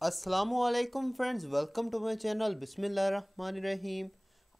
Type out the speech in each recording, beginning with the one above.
السلام علیکم friends, welcome to my channel بسم اللہ الرحمن الرحیم۔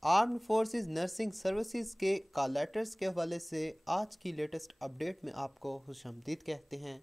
آرمڈ فورسز نرسنگ سروسز کے کال لیٹرز کے حوالے سے آج کی لیٹسٹ اپڈیٹ میں آپ کو خوش آمدید کہتے ہیں۔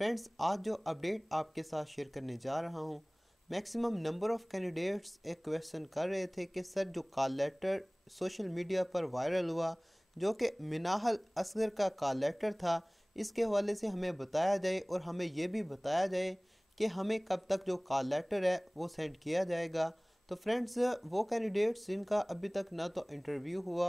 فرینڈز، آج جو اپڈیٹ آپ کے ساتھ شیئر کرنے جا رہا ہوں، میکسیمم نمبر آف کینڈیڈیٹس ایک کویشچن کر رہے تھے کہ سر جو کال لیٹر سوشل میڈیا پر وائرل ہوا، جو کہ مناحل اصغر کا کال لیٹر تھا، اس کے حوالے سے ہمیں بتایا جائے اور ہمیں یہ بھی بتایا جائے کہ ہمیں کب تک جو کال لیٹر ہے وہ سینڈ کیا جائے گا۔ تو فرینڈز وہ کینڈیڈیٹس جن کا ابھی تک نہ تو انٹرویو ہوا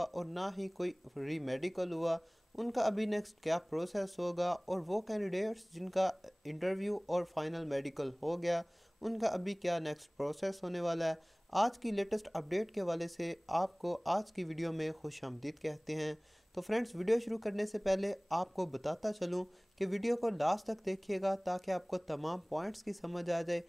اور نہ ہی کوئی ری میڈیکل ہوا، ان کا ابھی نیکسٹ کیا پروسیس ہوگا؟ اور وہ کینڈیڈیٹس جن کا انٹرویو اور فائنل میڈیکل ہو گیا، ان کا ابھی کیا نیکسٹ پروسیس ہونے والا ہے؟ آج کی لیٹسٹ اپڈیٹ کے والے سے آپ کو آج کی ویڈیو میں خوش آمدید کہتے ہیں۔ تو فرینڈز، ویڈیو شروع کرنے سے پہلے آپ کو بتاتا چلوں کہ ویڈیو کو لاسٹ تک دیکھیے گا تاکہ آپ کو تمام پوائنٹس کی سمجھ آ جائے۔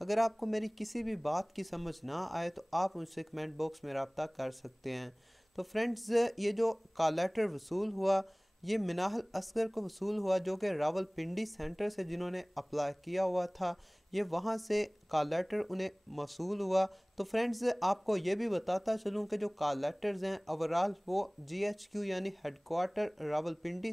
اگر آپ کو میری کسی بھی بات کی سمجھ نہ آئے تو آپ ان سے کمنٹ باکس میں رابطہ کر سکتے ہیں۔ تو فرینڈز، یہ جو کالیٹر وصول ہوا یہ مناحل اصغر کو وصول ہوا جو کہ راول پنڈی سینٹر سے جنہوں نے اپلائی کیا ہوا تھا، یہ وہاں سے کال لیٹر انہیں موصول ہوا۔ تو فرینڈز، آپ کو یہ بھی بتاتا چلوں کہ جو کال لیٹرز ہیں اوورال وہ جی ایچ کیو یعنی ہیڈ کوارٹر راول پنڈی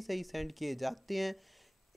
سے ہی سینڈ کیے جاتے ہیں۔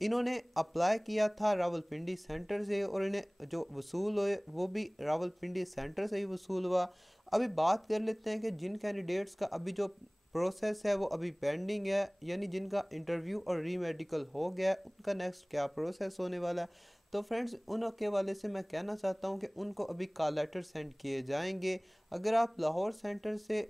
انہوں نے اپلائی کیا تھا راول پنڈی سینٹر سے اور انہیں جو وصول ہوئے وہ بھی راول پنڈی سینٹر سے ہی وصول ہوا۔ ابھی بات کر لیتے ہیں کہ جن کینڈیڈیٹس کا ابھی جو پروسیس ہے، وہ ابھی پینڈنگ ہے۔ یعنی جن کا انٹرویو اور ری میڈیکل ہو گیا ہے ان کا نیکسٹ کیا پروسیس ہونے والا ہے؟ تو فرینڈز ان کے والے سے میں کہنا چاہتا ہوں کہ ان کو ابھی کال لیٹر سینڈ کیے جائیں گے۔ اگر آپ لاہور سینٹر سے،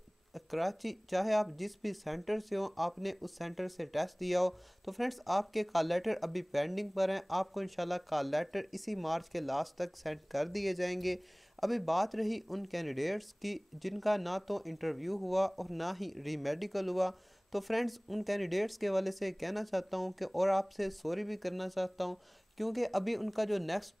کراچی، چاہے آپ جس بھی سینٹر سے ہوں، آپ نے اس سینٹر سے ٹیسٹ دیا ہو، تو فرینڈز آپ کے کال لیٹر ابھی پینڈنگ پر ہیں۔ آپ کو انشاءاللہ کال لیٹر اسی مارچ کے لاسٹ تک سینڈ کر دیے جائیں گے۔ ابھی بات رہی ان کینڈیڈیٹس کی جن کا نہ تو انٹرویو ہوا اور نہ ہی ری میڈیکل ہوا۔ تو فرینڈز ان کینڈیڈیٹس کے والے سے کہنا چاہتا ہوں کہ اور آپ سے سوری بھی کرنا چاہتا ہوں، کیونکہ ابھی ان کا جو نیکسٹ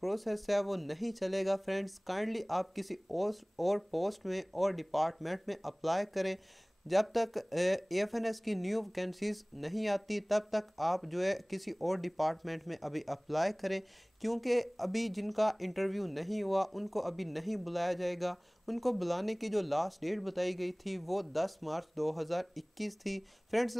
پروسیس ہے وہ نہیں چلے گا۔ فرینڈز کائنڈلی آپ کسی اور پوسٹ میں اور ڈپارٹمنٹ میں اپلائی کریں۔ جب تک، اے ایف این ایس کی نیو ویکینسیز نہیں آتی، تب تک آپ جو ہے کسی اور ڈپارٹمنٹ میں ابھی اپلائی کریں۔ کیونکہ ابھی جن کا انٹرویو نہیں ہوا، ان کو ابھی نہیں بلایا جائے گا۔ ان کو بلانے کی جو لاسٹ ڈیٹ بتائی گئی تھی، وہ دس مارچ دو ہزار اکیس تھی۔ فرینڈز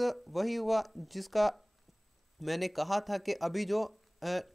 وہی ہوا جس کا میں نے کہا تھا کہ ابھی جو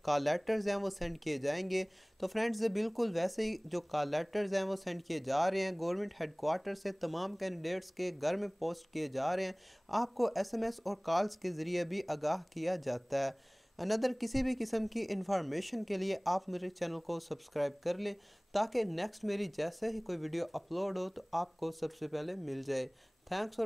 کال لیٹرز ہیں، وہ سینڈ کیے جائیں گے۔ تو فرینڈز بالکل ویسے ہی جو کال لیٹرز ہیں، وہ سینڈ کیے جا رہے ہیں۔ گورنمنٹ ہیڈ کوارٹر سے تمام کینڈیڈیٹس کے گھر میں پوسٹ کیے جا رہے ہیں۔ آپ کو ایس ایم ایس اور کالز کے ذریعے بھی آگاہ کیا جاتا ہے۔ اندر کسی بھی قسم کی انفارمیشن کے لیے آپ میرے چینل کو سبسکرائب کر لیں تاکہ نیکسٹ میری جیسے ہی کوئی ویڈیو اپلوڈ ہو تو آپ کو سب سے پہلے مل جائے۔ تھینکس فار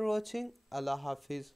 واچنگ اللہ حافظ۔